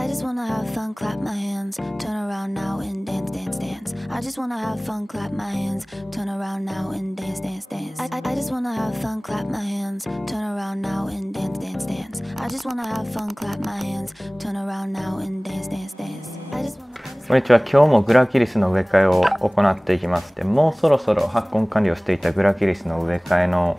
I just wanna have fun, clap my hands, turn around now and dance, dance, dance. I just wanna have fun, clap my hands, turn around now and dance, dance, dance. I, I, I just wanna have fun, clap my hands, turn around now and dance, dance, dance. I just wanna have fun, clap my hands, turn around now and dance, dance, dance. I just wanna. こんにちは。今日もグラキリスの植え替えを行っていきます。でもうそろそろ発根管理をしていたグラキリスの植え替えの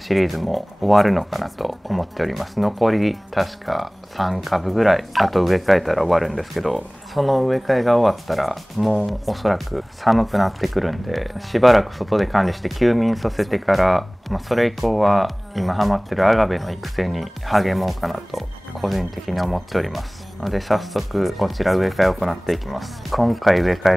シリーズも終わるのかなと思っております。残り確か3株ぐらいあと植え替えたら終わるんですけどその植え替えが終わったらもうおそらく寒くなってくるんでしばらく外で管理して休眠させてから、まあ、それ以降は今ハマってるアガベの育成に励もうかなと個人的に思っております。ので早速こちら植え替えを行っていきます。今回植え替え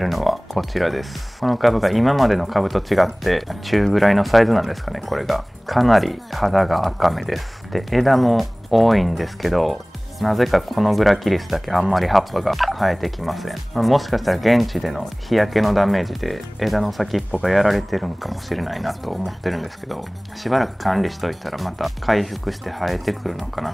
るのはこちらです。この株が今までの株と違って中ぐらいのサイズなんですかねこれが。かなり肌が赤めです。で枝も多いんですけどなぜかこのグラキリスだけあんまり葉っぱが生えてきません、もしかしたら現地での日焼けのダメージで枝の先っぽがやられてるんかもしれないなと思ってるんですけどしばらく管理しといたらまた回復して生えてくるのかな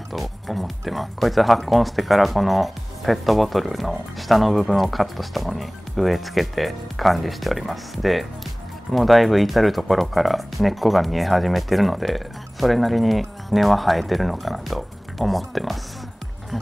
と思ってます。こいつ発根してからこのペットボトルの下の部分をカットしたのに植え付けて管理しております。でもうだいぶ至る所から根っこが見え始めてるのでそれなりに根は生えてるのかなと思ってます。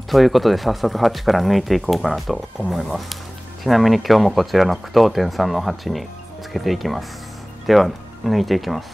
ということで早速鉢から抜いていこうかなと思います。ちなみに今日もこちらの句読点さんの鉢につけていきます。では抜いていきます。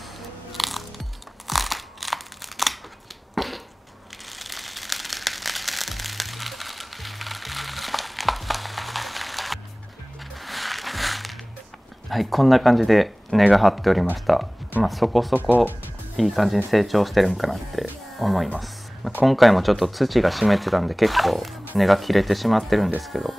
はいこんな感じで根が張っておりました。まあそこそこいい感じに成長してるんかなって思います。今回もちょっと土が湿ってたんで結構根が切れてしまってるんですけど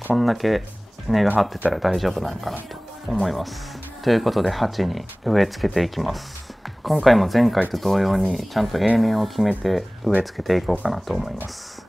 こんだけ根が張ってたら大丈夫なのかなと思います。ということで鉢に植え付けていきます。今回も前回と同様にちゃんと永年を決めて植え付けていこうかなと思います。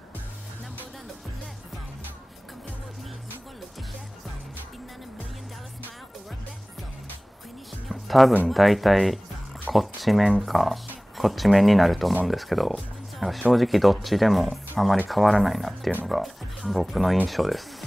多分大体こっち面かこっち面になると思うんですけどなんか正直どっちでもあまり変わらないなっていうのが僕の印象です。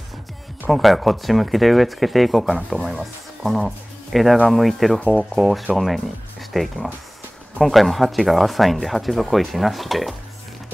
今回はこっち向きで植え付けていこうかなと思います。この枝が向いてる方向を正面にしていきます。今回も鉢が浅いんで鉢底石なしで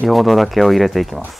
用土だけを入れていきます。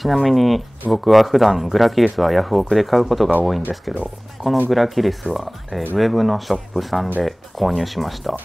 ちなみに僕は普段グラキリスはヤフオクで買うことが多いんですけどこのグラキリスは、えーウェブのショップさんで購入しました。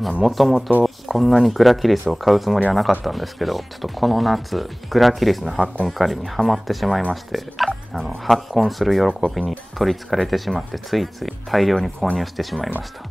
もともとこんなにグラキリスを買うつもりはなかったんですけどちょっとこの夏グラキリスの発根管理にはまってしまいましてあの発根する喜びに取りつかれてしまってついつい大量に購入してしまいました。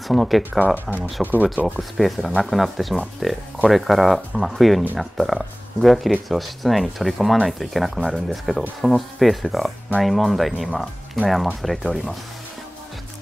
その結果あの植物を置くスペースがなくなってしまってこれから、まあ、冬になったらグラキリスを室内に取り込まないといけなくなるんですけどそのスペースがない問題に今悩まされております。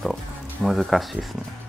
ちょっと難しいですね。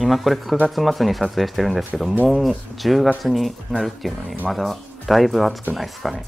今これ9月末に撮影してるんですけどもう10月になるっていうのにまだだいぶ暑くないですかね。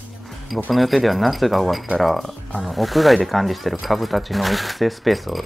僕の予定では夏が終わったらあの屋外で管理してる株たちの育成スペースを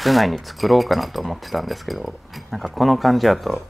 室内に作ろうかなと思ってたんですけどなんかこの感じだと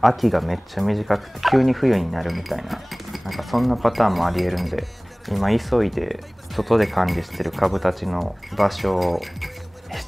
秋がめっちゃ短くて急に冬になるみたいななんかそんなパターンもありえるんで今急いで外で管理してる株たちの場所を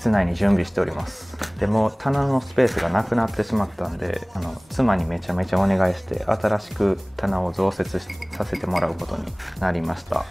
室内に準備しております。でも棚のスペースがなくなってしまったんであの妻にめちゃめちゃお願いして新しく棚を増設させてもらうことになりました、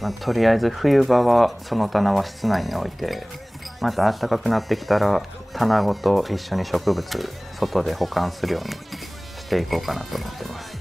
まあとりあえず冬場はその棚は室内に置いてまた暖かくなってきたら棚ごと一緒に植物外で保管するようにしていこうかなと思ってます。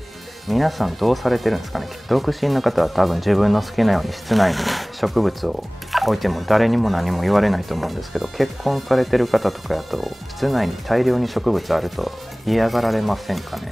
皆さんどうされてるんですかね。独身の方は多分自分の好きなように室内に植物を置いても誰にも何も言われないと思うんですけど結婚されてる方とかやと室内に大量に植物あると嫌がられませんかね。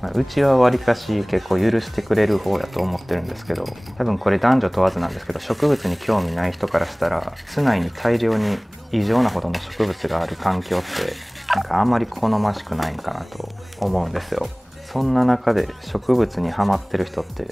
ま、うちはわりかし結構許してくれる方やと思ってるんですけど多分これ男女問わずなんですけど植物に興味ない人からしたら室内に大量に異常なほどの植物がある環境ってなんかあんまり好ましくないんかなと思うんですよ。そんな中で植物にはまってる人って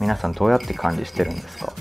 皆さんどうやって管理してるんですか？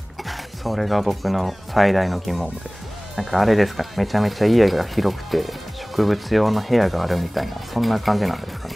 それが僕の最大の疑問です。なんかあれですかめちゃめちゃ家が広くて植物用の部屋があるみたいなそんな感じなんですかね。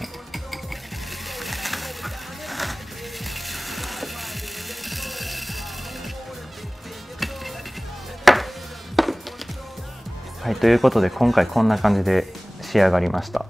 はいということで今回こんな感じで仕上がりました。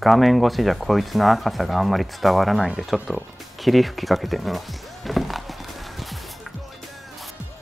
画面越しじゃこいつの赤さがあんまり伝わらないんでちょっと霧吹きかけてみます。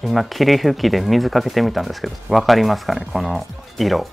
今霧吹きで水かけてみたんですけど分かりますかねこの色。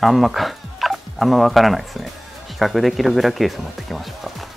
あんまか あんま分からないですね。比較できるグラキリス持ってきましょうか。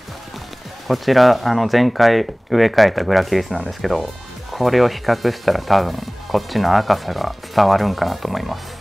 こちらあの前回植え替えたグラキリスなんですけどこれを比較したら多分こっちの赤さが伝わるんかなと思います、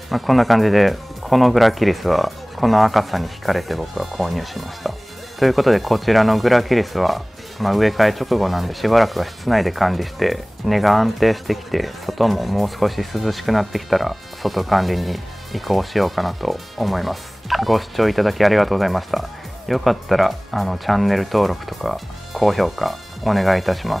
まあ、こんな感じでこのグラキリスはこの赤さに惹かれて僕は購入しました。ということでこちらのグラキリスはまあ、植え替え直後なんでしばらくは室内で管理して根が安定してきて外ももう少し涼しくなってきたら外管理に移行しようかなと思います。ご視聴いただきありがとうございました。よかったらあのチャンネル登録とか高評価お願いいたしま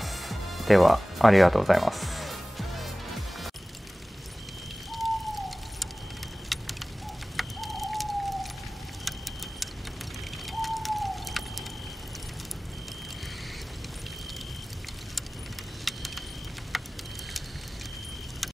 す。ではありがとうございます。